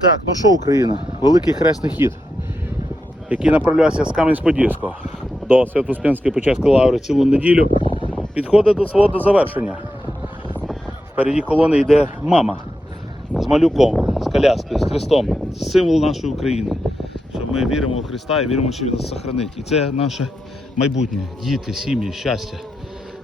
Так, ну що Україна? Великий хресний хід, який направлявся з Кам'янськ-Подільського до Свято-Успенської Почаської лаври цілу неділю, підходить до свого до завершення. Впереді колони йде мама з малюком, з коляскою, з хрестом. Це символ нашої України. Що ми віримо в Христа і віримо, що Він нас сохранить. І це наше майбутнє, діти, сім'ї, щастя.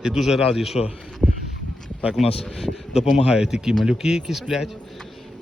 І дуже радий, що так у нас допомагають такі малюки, які сплять.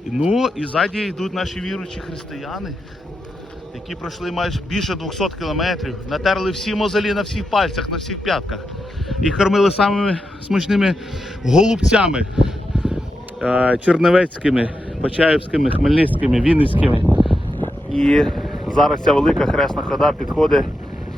Ну і ззаді йдуть наші віруючі християни, які пройшли майже більше 200 кілометрів, натерли всі мозолі на всіх пальцях, на всіх п'ятках. І кормили самими смачними голубцями е, черневецькими, почаївськими, хмельницькими, вінницькими. І зараз ця велика хресна хода підходить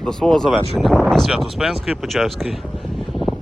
до свого завершення. До Свято-Успенської, Почаївської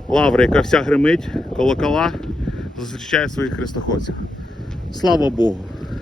лаври, яка вся гримить, колокола, зустрічає своїх хрестоходців. Слава Богу,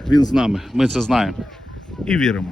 Він з нами, ми це знаємо. І віримо.